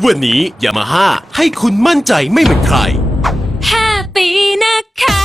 วันนี้ยามาฮ่าให้คุณมั่นใจไม่เหมือนใคร ห้าปีนะคะ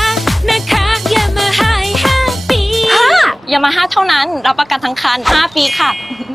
นะคะอย่ามาหายห้าปียามาฮ่าเท่านั้น รับประกันทั้งคัน 5 ปีค่ะ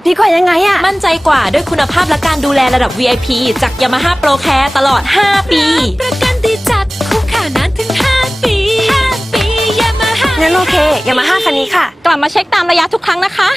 ดีกว่ายังไงอะมั่นใจกว่าด้วยคุณภาพและการดูแลระดับ VIP จาก Yamaha Pro Care ตลอด 5 ปี ประกันดีจัดคุ้มค่านานถึง5ปี5ปียามาฮ่างั้นโอเคยามาฮ่าคันนี้ค่ะ กลับมาเช็คตามระยะทุกครั้งนะคะ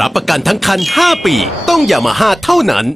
รับประกันทั้งคัน 5 ปี ต้องยามาฮ่าเท่านั้น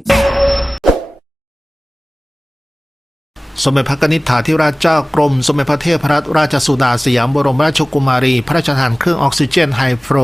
สมเด็จพระนิษฐาธิราชเจ้ากรม สมเด็จพระเทพรัตนราชสุดาสยามบรมราชกุมารี พระราชทานเครื่องออกซิเจนไฮฟล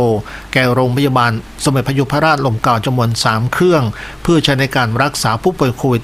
แก่โรงพยาบาล สมเด็จพระยุพราชลมเกล้าจำนวน 3 เครื่อง เพื่อใช้ในการรักษาผู้ป่วยโควิด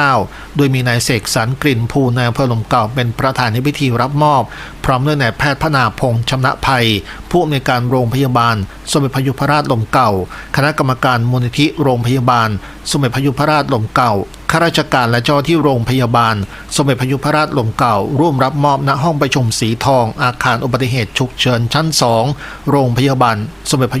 -19 โดยมีนายเสกสรรกลิ่นภูนายอำเภอลมเกล้าเป็นประธานในพิธีรับมอบ พร้อมด้วยนายแพทย์พนาพงษ์ชำนะภัย ผู้อำนวยการโรงพยาบาล สมเด็จพระยุพราชลมเกล้าคณะกรรมการมูลนิธิโรงพยาบาล สมเด็จพระยุพราชลมเกล้า ข้าราชการและเจ้าที่โรงพยาบาล สมเด็จพระยุพราชลมเก่า ร่วมรับมอบณห้องประชุมสีทอง อาคารอุบัติเหตุฉุกเฉินชั้น 2 โรงพยาบาล สมเด็จพระ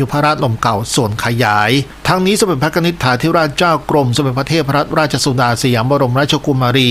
ยุพราชลมเก่าส่วนขยาย ทั้งนี้สมเด็จพระนิษฐาธิราชเจ้ากรม สมเด็จพระเทพรัตนราชสุดาสยามบรมราชกุมารี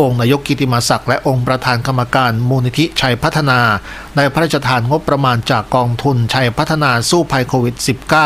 องค์นายกกิติมศักดิ์และองค์ประธานกรรมการมูลนิธิชัยพัฒนาได้พระราชทานงบประมาณจากกองทุนชัยพัฒนาสู้ภัยโควิด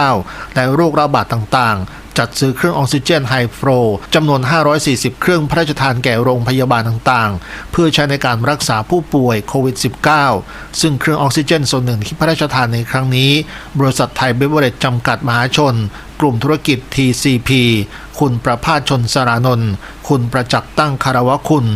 -19 และโรคระบาดต่างๆ จัดซื้อเครื่องออกซิเจนไฮฟลจำนวน 540 เครื่องพระราชทานแก่โรงพยาบาลต่างๆ เพื่อใช้ในการรักษาผู้ป่วยโควิด -19 ซึ่งเครื่องออกซิเจนส่วนหนึ่งที่พระราชทานในครั้งนี้ บริษัทไทยเบเวอเรจจำกัดมหาชน กลุ่มธุรกิจ TCP คุณประภาสชนสารานนท์คุณประจักษ์ตั้งคารวะคุณ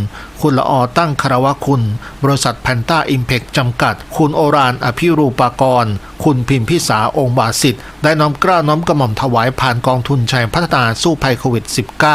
คุณละออตั้งคารวะคุณ บริษัทแพนต้าอิมเพกจำกัด คุณโอรานอภิรูปากร คุณพิมพิสาองค์บาสิทธิ์ ได้น้อมกล้าน้อมกระหม่อมถวายผ่านกองทุนชัยพัฒนาสู้ภัยโควิด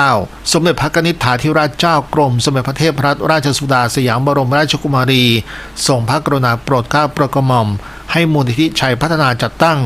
-19 สมเด็จพระนิษฐาธิราชเจ้ากรม สมเด็จพระเทพรัตนราชสุดาสยามบรมราชกุมารีทรงพระกรุณาโปรดเกล้าโปรดกระหม่อม ให้มูลนิธิชัยพัฒนาจัดตั้ง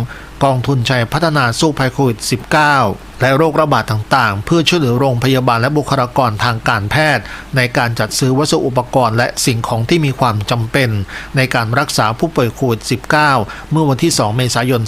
กองทุนชัยพัฒนาสู้ภัยโควิด -19 และโรคระบาดต่างๆ เพื่อช่วยเหลือโรงพยาบาลและบุคลากรทางการแพทย์ ในการจัดซื้อวัสดุอุปกรณ์และสิ่งของที่มีความจำเป็น ในการรักษาผู้ป่วยโควิด -19 เมื่อวันที่ 2 เมษายน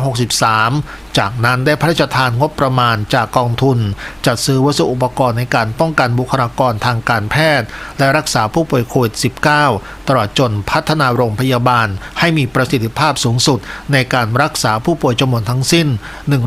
2563 จากนั้นได้พระราชทานงบประมาณจากกองทุน จัดซื้อวัสดุอุปกรณ์ในการป้องกันบุคลากรทางการแพทย์ และรักษาผู้ป่วยโควิด -19 ตลอดจนพัฒนาโรงพยาบาล ให้มีประสิทธิภาพสูงสุด ในการรักษาผู้ป่วยจำนวนทั้งสิ้น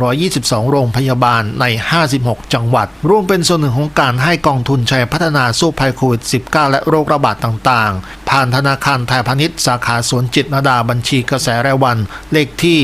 122 โรงพยาบาลยาบาลใน 56 จังหวัด ร่วมเป็นส่วนหนึ่งของการให้กองทุนชัยพัฒนาสู้ภัยโควิด -19 และโรคระบาดต่างๆ ผ่านธนาคารไทยพาณิชย์สาขาสวนจิตรนดาบัญชีกระแสรายวัน เลขที่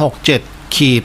067ขีด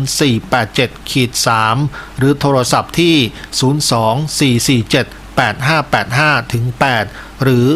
300487ขีด3หรือโทรศัพท์ที่ 02447 8585ถึง8หรือ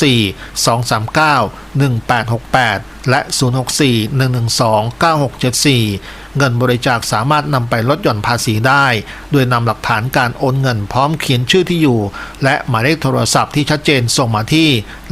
064 239 1868 และ 064 112 9674 เงินบริจาคสามารถนำไปลดหย่อนภาษีได้ โดยนำหลักฐานการโอนเงินพร้อมเขียนชื่อที่อยู่ และหมายเลขโทรศัพท์ที่ชัดเจนส่งมาที่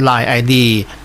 Line ID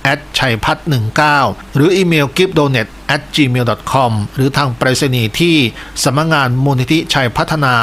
แอดชัยพัฒน์19 หรืออีเมล giftdonet at gmail.com หรือทางไปรษณีย์ที่สำนักงานมูลนิธิชัยพัฒนา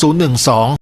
2012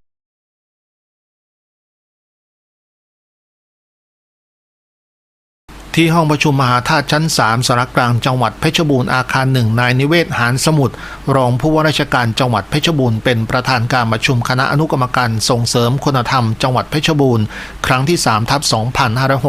ที่ห้องประชุมมหาธาตุชั้น 3สารกลางจังหวัดเพชรบูรณ์อาคารหนึ่งนายนิเวศหานสมุทรรองผู้ว่าราชการจังหวัดเพชรบูรณ์เป็นประธานการประชุมคณะอนุกรรมการส่งเสริมคุณธรรมจังหวัดเพชรบูรณ์ครั้งที่3ทับ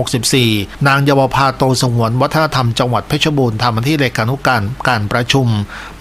2564 นางเยาวภาโตสงวนวัฒนธรรมจังหวัดเพชรบูรณ์ทำหน้าที่เลขานุการการประชุม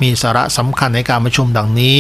มีสาระสำคัญในการประชุมดังนี้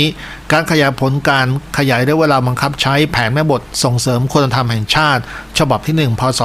การขยายผลการขยายระยะเวลาบังคับใช้แผนแม่บทส่งเสริมคุณธรรมแห่งชาติ ฉบับที่ 1 พศ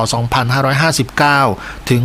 2559ถึง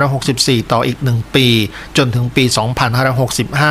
2564 ต่ออีก 1 ปี จนถึงปี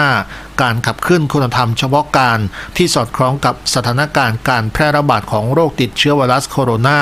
2565 การขับเคลื่อนคุณธรรมเฉพาะการที่สอดคล้องกับสถานการณ์การแพร่ระบาดของโรคติดเชื้อไวรัสโคโรนา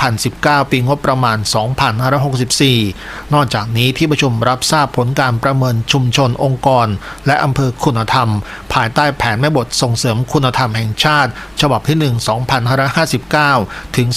2019 ปีงบประมาณ 2564 นอกจากนี้ที่ประชุมรับทราบผลการประเมินชุมชนองค์กร และอำเภอคุณธรรม ภายใต้แผนแม่บทส่งเสริมคุณธรรมแห่งชาติ ฉบับที่ 1 2559 ถึง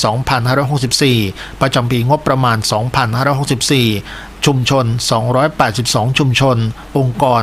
2564 ประจำปีงบประมาณ 2564 ชุมชน 282 ชุมชน องค์กร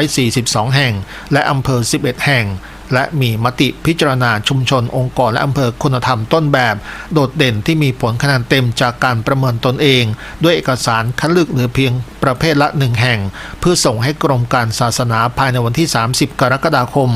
342 แห่ง และอำเภอ 11 แห่ง และมีมติพิจารณาชุมชนองค์กรและอำเภอคุณธรรมต้นแบบ โดดเด่นที่มีผลคะแนนเต็มจากการประเมินตนเอง ด้วยเอกสารคัดเลือกเหลือเพียงประเภทละหนึ่งแห่ง เพื่อส่งให้กรมการศาสนาภายในวันที่ 30 กรกฎาคม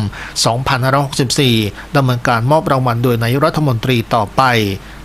2564ดำเนินการมอบรางวัลโดยนายรัฐมนตรีต่อไป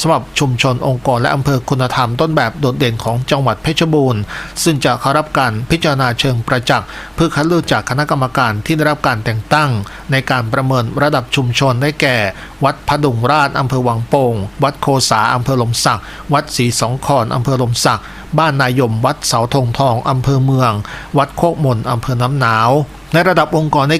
สำหรับชุมชนองค์กรและอำเภอคุณธรรมต้นแบบโดดเด่นของจังหวัดเพชรบูรณ์ ซึ่งจะเข้ารับการพิจารณาเชิงประจักษ์เพื่อคัดเลือกจากคณะกรรมการที่ได้รับการแต่งตั้ง ในการประเมินระดับชุมชนได้แก่ วัดพดุงราชอำเภอวังโป่งวัดโคสาอำเภอลมสัก วัดศรีสองคอนอำเภอลมสัก บ้านนายม วัดเสาธงทองอำเภอเมือง วัดโคกมนอำเภอน้ำหนาว ในระดับองค์กรได้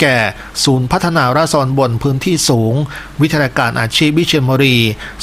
แก่ ศูนย์พัฒนาราษฎรบนพื้นที่สูง วิทยาการอาชีพวิเชียรบุรี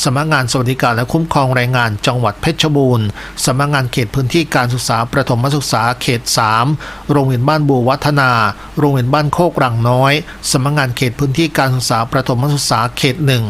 สำนักงานสวัสดิการและคุ้มครองแรงงานจังหวัดเพชรบูรณ์สำนักงานเขตพื้นที่การศึกษาประถมศึกษาเขต 3 โรงเรียนบ้านบัววัฒนา โรงเรียนบ้านโคกรังน้อยสำนักงานเขตพื้นที่การศึกษาประถมศึกษาเขตหนึ่ง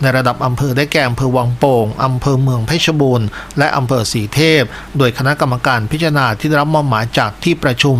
ในระดับอำเภอได้แก่อำเภอวังโป่งอำเภอเมืองเพชรบูรณ์ และอำเภอสีเทพ โดยคณะกรรมการพิจารณาที่ได้รับมอบหมายจากที่ประชุม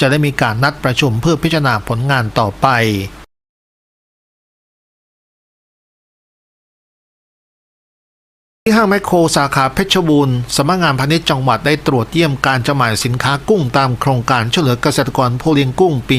จะได้มีการนัดประชุมเพื่อพิจารณาผลงานต่อไป ที่ห้างแมคโครสาขาเพชรบูรณ์สำนักงานพาณิชย์จังหวัดได้ตรวจเยี่ยมการจำหน่ายสินค้ากุ้งตามโครงการช่วยเหลือเกษตรกรผู้เลี้ยงกุ้งปี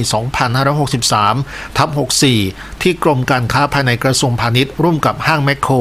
2563 ทับ 64 ที่กรมการค้าภายในกระทรวงพาณิชย์ร่วมกับห้างแมคโคร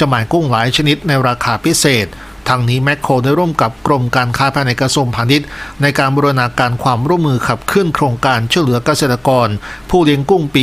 จำหน่ายกุ้งหลายชนิดในราคาพิเศษ ทางนี้แมคโครได้ร่วมกับกรมการค้าภายในกระทรวงพาณิชย์ ในการบูรณาการความร่วมมือขับเคลื่อนโครงการช่วยเหลือเกษตรกร ผู้เลี้ยงกุ้งปี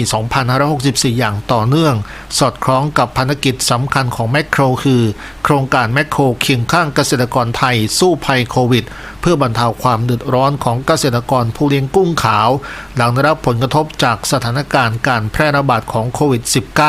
2564 อย่างต่อเนื่อง สอดคล้องกับภารกิจสำคัญของแมคโครคือ โครงการแมคโครเคียงข้างเกษตรกรไทยสู้ภัยโควิด เพื่อบรรเทาความเดือดร้อนของเกษตรกรผู้เลี้ยงกุ้งขาว หลังได้รับผลกระทบจากสถานการณ์การแพร่ระบาดของโควิด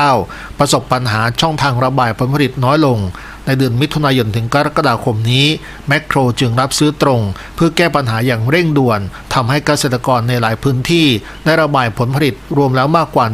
-19 ประสบปัญหาช่องทางระบายผลผลิตน้อยลง ในเดือนมิถุนายนถึงกรกฎาคมนี้ แมคโครจึงรับซื้อตรง เพื่อแก้ปัญหาอย่างเร่งด่วนทำให้เกษตรกรในหลายพื้นที่ ได้ระบายผลผลิตรวมแล้วมากกว่า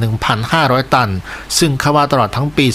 1,500 ตัน ซึ่งคาดว่าตลอดทั้งปี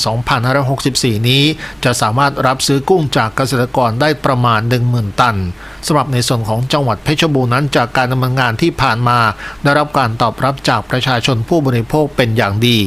2564 นี้ จะสามารถรับซื้อกุ้งจากเกษตรกรได้ประมาณ 10,000 ตันสำหรับในส่วนของจังหวัดเพชรบูรณ์นั้นจากการดำเนินงานที่ผ่านมา ได้รับการตอบรับจากประชาชนผู้บริโภคเป็นอย่างดี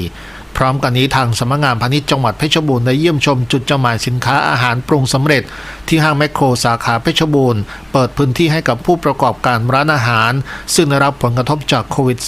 พร้อมกันนี้ทางสำนักงานพาณิชย์จังหวัดเพชรบูรณ์ได้เยี่ยมชมจุดจำหน่ายสินค้าอาหารปรุงสำเร็จ ที่ห้างแมคโครสาขาเพชรบูรณ์เปิดพื้นที่ให้กับผู้ประกอบการร้านอาหาร ซึ่งได้รับผลกระทบจากโควิด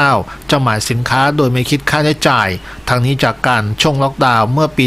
-19 จำหน่ายสินค้าโดยไม่คิดค่าใช้จ่าย ทางนี้จากการช่วงล็อกดาวน์เมื่อปี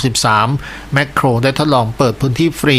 2563 แมคโครได้ทดลองเปิดพื้นที่ฟรี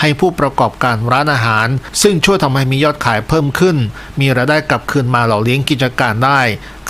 ให้ผู้ประกอบการร้านอาหาร ซึ่งช่วยทำให้มียอดขายเพิ่มขึ้น มีรายได้กลับคืนมาหล่อเลี้ยงกิจการได้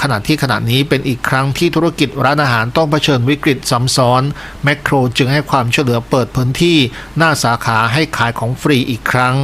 ขณะที่ขณะนี้เป็นอีกครั้งที่ธุรกิจร้านอาหารต้องเผชิญวิกฤตซ้ำซ้อน แมคโครจึงให้ความช่วยเหลือเปิดพื้นที่หน้าสาขาให้ขายของฟรีอีกครั้ง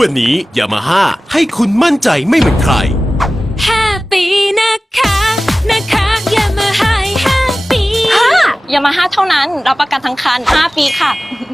วันนี้ยามาฮ่าให้คุณมั่นใจไม่เหมือนใครห้าปีนะคะ 5 เท่านั้น รับประกันทั้งคัน 5 ปีค่ะ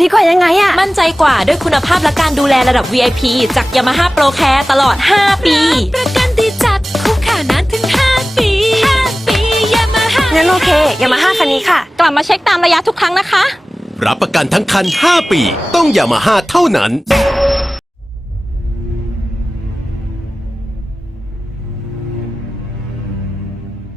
ดีกว่ายังไงอะมั่นใจกว่าด้วยคุณภาพและการดูแลระดับ VIP จาก Yamaha Pro Care ตลอด 5 ปี ประกันดีจัดคุ้มค่านานถึง 5 ปี 5 ปียามาฮ่างั้นโอเคยามาฮ่าคันนี้ค่ะ กลับมาเช็คตามระยะทุกครั้งนะคะ รับประกันทั้งคัน 5 ปี ต้องยามาฮ่าเท่านั้น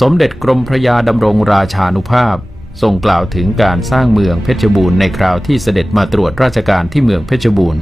สมเด็จกรมพระยาดำรงราชานุภาพ ทรงกล่าวถึงการสร้างเมืองเพชรบูรณ์ในคราวที่เสด็จมาตรวจราชการที่เมืองเพชรบูรณ์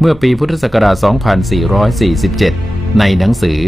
เมื่อปีพุทธศักราช 2447 ในหนังสือ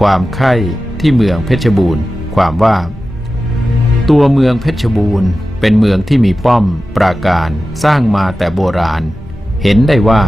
ความไข้ที่เมืองเพชรบูรณ์ ความว่า ตัวเมืองเพชรบูรณ์ เป็นเมืองที่มีป้อมปราการสร้างมาแต่โบราณ เห็นได้ว่า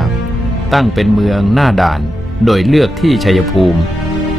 ตั้งเป็นเมืองหน้าด่าน โดยเลือกที่ชัยภูมิ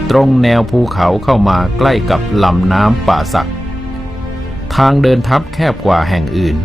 ตรงแนวภูเขาเข้ามาใกล้กับลำน้ำป่าสัก ทางเดินทัพแคบกว่าแห่งอื่น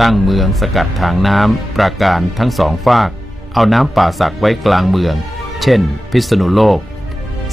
ตั้งเมืองสกัดทางน้ำปราการทั้งสองฝาก เอาน้ำป่าสักไว้กลางเมือง เช่น พิษณุโลก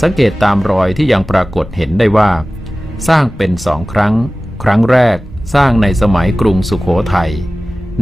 สังเกตตามรอยที่ยังปรากฏเห็นได้ว่า สร้างเป็นสองครั้ง ครั้งแรกสร้างในสมัยกรุงสุขโขทัย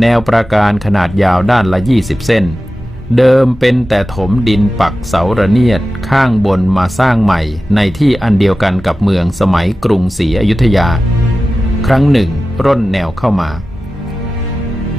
แนวปราการขนาดยาวด้านละ 20 เส้น เดิมเป็นแต่ถมดินปักเสาระเนียดข้างบนมาสร้างใหม่ในที่อันเดียวกันกับเมืองสมัยกรุงศรีอยุธยา ครั้งหนึ่งร่นแนวเข้ามา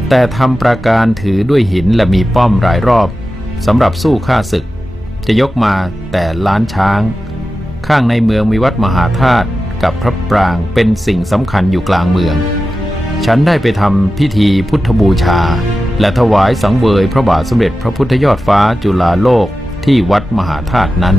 แต่ทำประการถือด้วยหินและมีป้อมรายรอบสำหรับสู้ข้าศึก จะยกมาแต่ล้านช้าง ข้างในเมืองมีวัดมหาธาตุกับพระปรางเป็นสิ่งสำคัญอยู่กลางเมือง ฉันได้ไปทำพิธีพุทธบูชา และถวายสังเวยพระบาทสมเด็จพระพุทธยอดฟ้าจุฬาโลกที่วัดมหาธาตุนั้น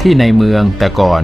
ที่ในเมืองแต่ก่อน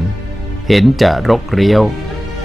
เห็นจะรกเรียว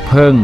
เพิ่ง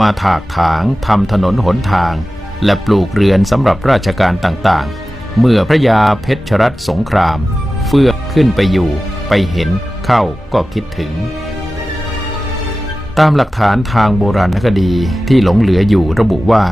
มาถากถางทำถนนหนทาง และปลูกเรือนสำหรับราชการต่างๆ เมื่อพระยาเพชรรัตสงคราม เฟื่องขึ้นไปอยู่ไปเห็นเข้าก็คิดถึง ตามหลักฐานทางโบราณคดีที่หลงเหลืออยู่ระบุว่า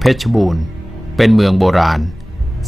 เพชรบูรณ์ เป็นเมืองโบราณ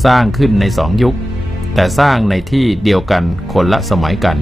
สร้างขึ้นในสองยุค แต่สร้างในที่เดียวกันคนละสมัยกัน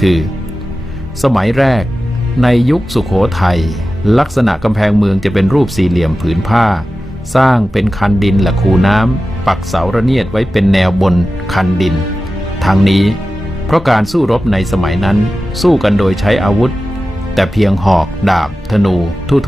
คือ สมัยแรกในยุคสุขโขทัยลักษณะกำแพงเมืองจะเป็นรูปสี่เหลี่ยมผืนผ้า สร้างเป็นคันดินและคูน้ำปักเสาระเนียดไว้เป็นแนวบนคันดิน ทางนี้เพราะการสู้รบในสมัยนั้นสู้กันโดยใช้อาวุธ แต่เพียงหอกดาบธนู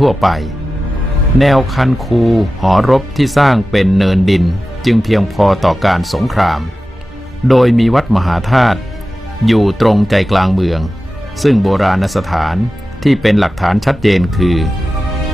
ทั่วๆไป แนวคันคูหอรบที่สร้างเป็นเนินดินจึงเพียงพอต่อการสงคราม โดยมีวัดมหาธาตุอยู่ตรงใจกลางเมือง ซึ่งโบราณสถานที่เป็นหลักฐานชัดเจนคือ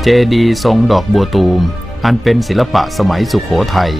เจดีทรงดอกบัวตูม อันเป็นศิลปะสมัยสุขโขทัย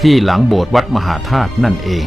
ที่หลังโบสถ์วัดมหาธาตุนั่นเอง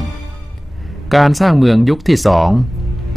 การสร้างเมืองยุคที่สอง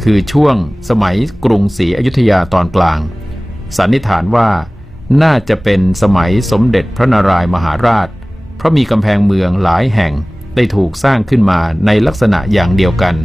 คือช่วงสมัยกรุงศรีอยุธยาตอนกลาง สันนิษฐานว่า น่าจะเป็นสมัยสมเด็จพระนารายมหาราช เพราะมีกำแพงเมืองหลายแห่งได้ถูกสร้างขึ้นมาในลักษณะอย่างเดียวกัน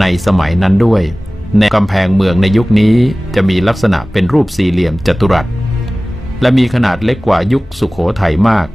ในสมัยนั้นด้วย ในกำแพงเมืองในยุคนี้จะมีลักษณะเป็นรูปสี่เหลี่ยมจัตุรัส และมีขนาดเล็กกว่ายุคสุขโขทัยมาก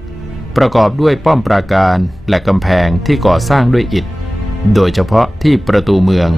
ประกอบด้วยป้อมปราการและกำแพงที่ก่อสร้างด้วยอิฐ โดยเฉพาะที่ประตูเมือง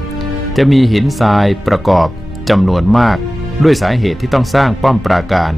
จะมีหินทรายประกอบจำนวนมาก ด้วยสาเหตุที่ต้องสร้างป้อมปราการ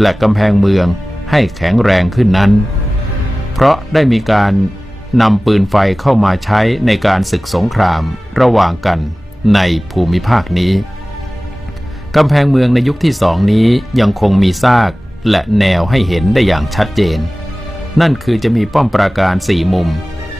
และกำแพงเมืองให้แข็งแรงขึ้นนั้น เพราะได้มีการนำปืนไฟเข้ามาใช้ในการศึกสงครามระหว่างกันในภูมิภาคนี้กำแพงเมืองในยุคที่สองนี้ยังคงมีซากและแนวให้เห็นได้อย่างชัดเจน นั่นคือจะมีป้อมปราการสี่มุม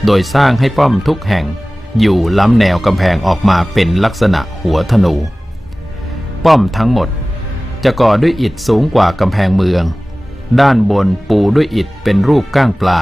โดยสร้างให้ป้อมทุกแห่งอยู่ล้ำแนวกำแพงออกมาเป็นลักษณะหัวธนู ป้อมทั้งหมด จะก่อด้วยอิฐสูงกว่ากำแพงเมือง ด้านบนปูด้วยอิฐเป็นรูปก้างปลา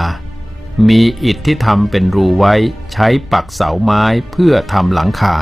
มีอิฐที่ทำเป็นรูไว้ใช้ปักเสาไม้เพื่อทำหลังคา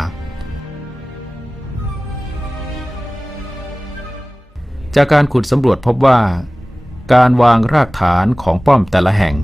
จากการขุดสำรวจพบว่า การวางรากฐานของป้อมแต่ละแห่ง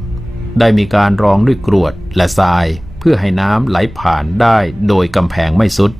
ได้มีการรองด้วยกรวดและทรายเพื่อให้น้ำไหลผ่านได้โดยกำแพงไม่สุด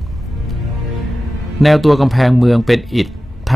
แนวตัวกำแพงเมืองเป็นอิฐ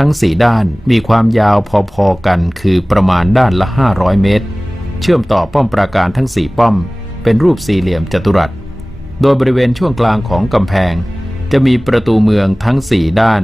ทั้งสี่ด้านมีความยาวพอๆกันคือประมาณด้านละ 500 เมตร เชื่อมต่อป้อมปราการทั้งสี่ป้อม เป็นรูปสี่เหลี่ยมจัตุรัส โดยบริเวณช่วงกลางของกำแพง จะมีประตูเมืองทั้งสี่ด้าน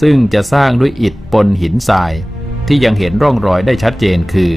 ซึ่งจะสร้างด้วยอิฐปนหินทราย ที่ยังเห็นร่องรอยได้ชัดเจนคือ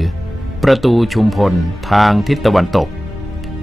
ประตูชุมพลทางทิศตะวันตก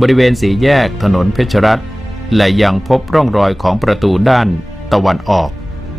บริเวณสีแยกถนนเพชรรัตน์และยังพบร่องรอยของประตูด้านตะวันออก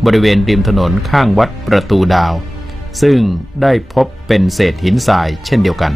บริเวณริมถนนข้างวัดประตูดาว ซึ่งได้พบเป็นเศษหินทรายเช่นเดียวกัน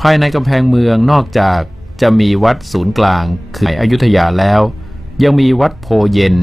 ภายในกำแพงเมืองนอกจากจะมีวัดศูนย์กลางคืออยุธยาแล้ว ยังมีวัดโพเย็น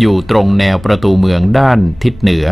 อยู่ตรงแนวประตูเมืองด้านทิศเหนือ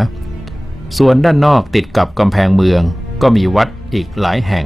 ส่วนด้านนอกติดกับกำแพงเมืองก็มีวัดอีกหลายแห่ง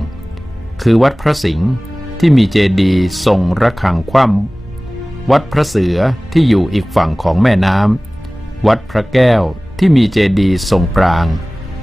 คือวัดพระสิงห์ที่มีเจดีย์ทรงระฆังคว่ำวัดพระเสือที่อยู่อีกฝั่งของแม่น้ำ วัดพระแก้วที่มีเจดีย์ทรงปราง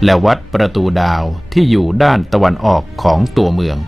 และวัดประตูดาวที่อยู่ด้านตะวันออกของตัวเมือง